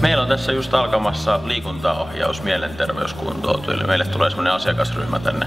Meillä on tässä just alkamassa liikuntaohjaus mielenterveyskuntoutu, eli meille tulee semmoinen asiakasryhmä tänne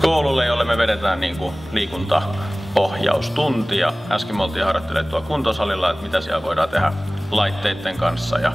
koululle, jolle me vedetään niin kuin liikuntaohjaustunti. Ja äsken me oltiin harjoittelemaan tuolla kuntosalilla, että mitä siellä voidaan tehdä laitteiden kanssa. Ja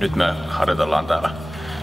nyt me harjoitellaan täällä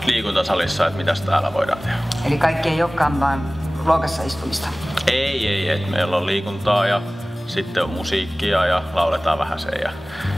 liikuntasalissa, että mitä täällä voidaan tehdä. Eli kaikki ei olekaan vaan luokassa istumista? Ei, ei, että meillä on liikuntaa ja sitten on musiikkia ja lauletaan vähän sen ja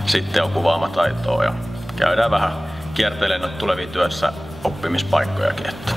sitten on kuvaamataitoa ja käydään vähän kiertelemään tulevia työssä oppimispaikkojakin, että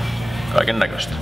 kaiken näköistä.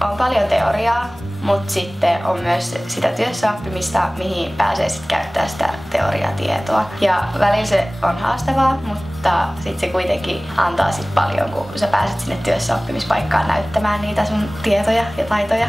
On paljon teoriaa, mutta sitten on myös sitä työssäoppimista, mihin pääsee sitten käyttämään sitä teoriatietoa. Ja välillä se on haastavaa, mutta sitten se kuitenkin antaa sit paljon, kun sä pääset sinne työssäoppimispaikkaan näyttämään niitä sun tietoja ja taitoja.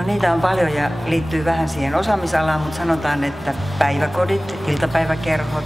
No niitä on paljon ja liittyy vähän siihen osaamisalaan, mutta sanotaan, että päiväkodit, iltapäiväkerhot,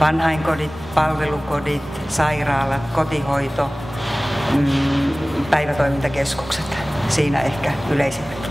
vanhainkodit, palvelukodit, sairaalat, kotihoito, mm, päivätoimintakeskukset. Siinä ehkä yleisimmät.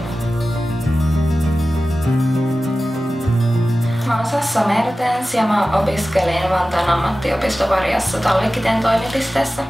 Mä oon Sassa Mertens ja mä opiskelin Vantaan ammattiopistovarjassa Tallikiteen toimipisteessä.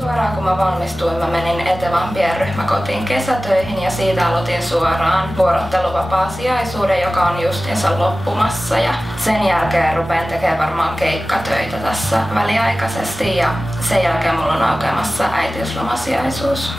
Suoraan kun mä valmistuin, mä menin Etevan pienryhmäkotiin kesätöihin ja siitä aloitin suoraan vuorotteluvapaa-sijaisuuden, joka on justiinsa loppumassa. Ja sen jälkeen rupean tekemään varmaan keikkatöitä tässä väliaikaisesti ja sen jälkeen mulla on aukeamassa äitiyslomasijaisuus.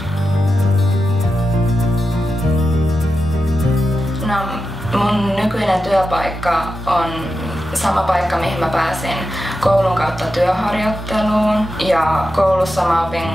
No, mun nykyinen työpaikka on sama paikka, mihin mä pääsin koulun kautta työharjoitteluun. Ja koulussa mä opin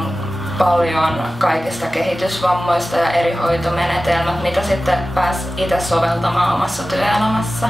paljon kaikista kehitysvammoista ja eri hoitomenetelmät, mitä sitten pääs itse soveltamaan omassa työelämässä.